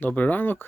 Добрий ранок.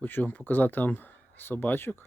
Хочу показати вам собачок.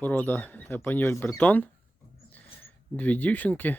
Порода Епаньоль Бретон. Дві дівчинки.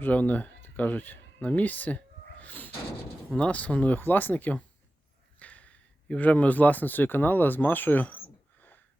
Вже вони, так кажуть, на місці. У нас у нових власників. І вже ми з власницею каналу, з Машою,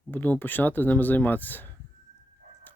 будемо починати з ними займатися.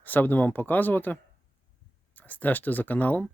Все будемо вам показувати. Стежте за каналом.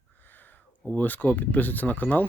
Обов'язково підписуйтесь на канал.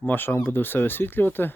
Маша вам буде все висвітлювати.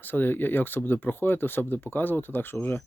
Все, як це буде проходити, все буде показувати, так що вже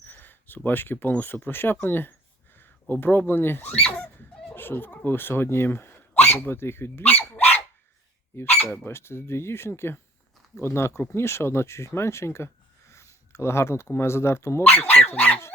собачки повністю прощеплені, оброблені. Що купив сьогодні їм обробити їх від блік. І все. Бачите, дві дівчинки. Одна крупніша, одна чуть меншенька. Але гарно таку має задерту морду, це менше.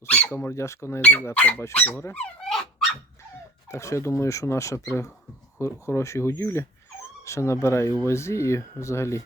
Досить така мордяшка в неї задерта, бачу догори. Так що я думаю, що наша при хорошій годівлі ще набере і у вазі, і взагалі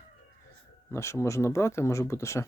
наша може набрати, може бути ще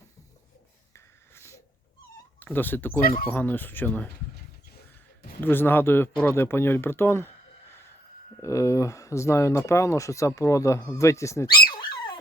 досить такою непоганою сучиною. Друзі, нагадую, порода Епаньоль Бретон. Е, знаю напевно, що ця порода витіснить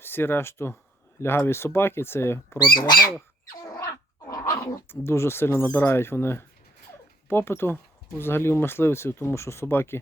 всі решту лягаві собаки. Це порода лягавих. Дуже сильно набирають вони попиту взагалі у мисливців, тому що собаки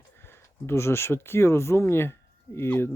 дуже швидкі, розумні і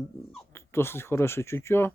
досить хороше чуття,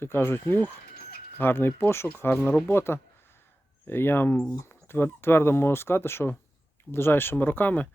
то кажуть, нюх, гарний пошук, гарна робота. Я твердо можу сказати, що ближайшими роками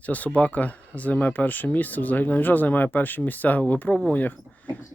ця собака займе перше місце. Взагалі вона вже займає перші місця у випробуваннях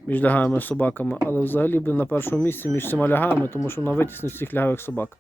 між лягами і собаками, але взагалі буде на першому місці між всіма лягами, тому що вона витіснить всіх лягавих собак.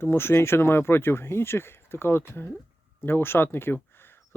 Тому що я нічого не маю проти інших така от лягушатників.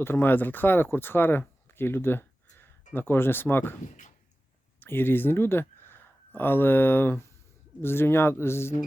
Хто тримає дратхара, курцхара, такі люди на кожний смак і різні люди. Але зрівня...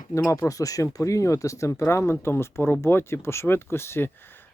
нема просто з чим порівнювати з темпераментом, з по роботі, по швидкості, е,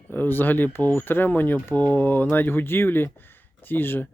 взагалі по утриманню, по навіть годівлі тій же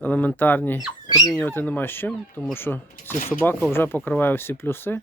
елементарні. Порівнювати нема з чим, тому що ця собака вже покриває всі плюси.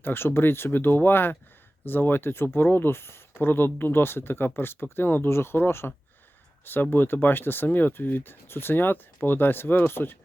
Так що беріть собі до уваги, заводьте цю породу. Порода досить така перспективна, дуже хороша. Все будете бачити самі, от від цуценят, погодайся виростуть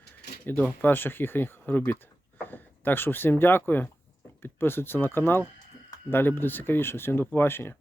і до перших їхніх робіт. Так що всім дякую. Підписуйтесь на канал. Далі буде цікавіше. Всім до побачення.